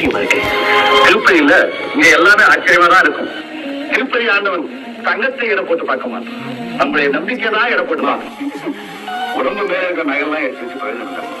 ஆச்சரியமா இருக்கு. திருப்பதியில இங்க எல்லாமே ஆச்சரியமா தான் இருக்கும். திருப்பதி ஆண்டவன் தங்கத்தை இட போட்டு பார்க்க மாட்டான். நம்மளுடைய நம்பிக்கை தான் இட போட்டு பார்க்கணும் உடம்பு மேல இருக்க நகையெல்லாம் எடுத்து வச்சு பிரயோஜனம்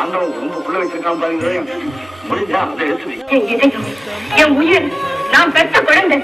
ஆண்டவன் உடம்புக்குள்ள வச்சிருக்கான் பாருங்க முடிஞ்சா அதை எடுத்து என் உயிர் நான் பெற்ற குழந்தை.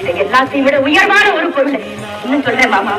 இதை எல்லாத்தையும் விட உயர்வான ஒரு பொருள். இன்னும் சொல்றேன் மாமா.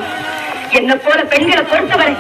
என்ன போல பெண்களை பொறுத்தவரை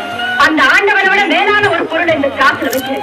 அந்த ஆண்டவனை விட மேலான ஒரு பொருளை இந்த காத்துல வச்சு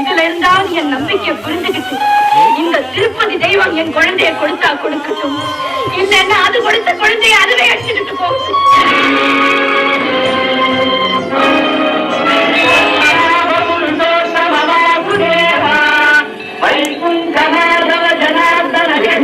இதுல இருந்தாலும் என் நம்பிக்கையை புரிஞ்சுக்கிட்டு இந்த திருப்பதி தெய்வம் என் குழந்தையை கொடுத்தா கொடுக்கட்டும். இல்லைன்னா அது கொடுத்த குழந்தைய அதுவே எடுத்துக்கிட்டு போகுது.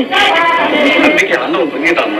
நம்பிக்கை அண்ணன் பண்ணிட்டான்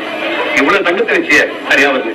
இவ்வளவு தங்கத்தை வச்சு சரியா வருது.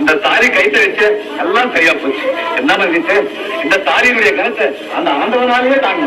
இந்த தாரி கைத்த வச்சு எல்லாம் சரியா போச்சு. என்ன இருந்துச்சு இந்த தாரியினுடைய கருத்தை அந்த ஆண்டவனாலேயே தாங்க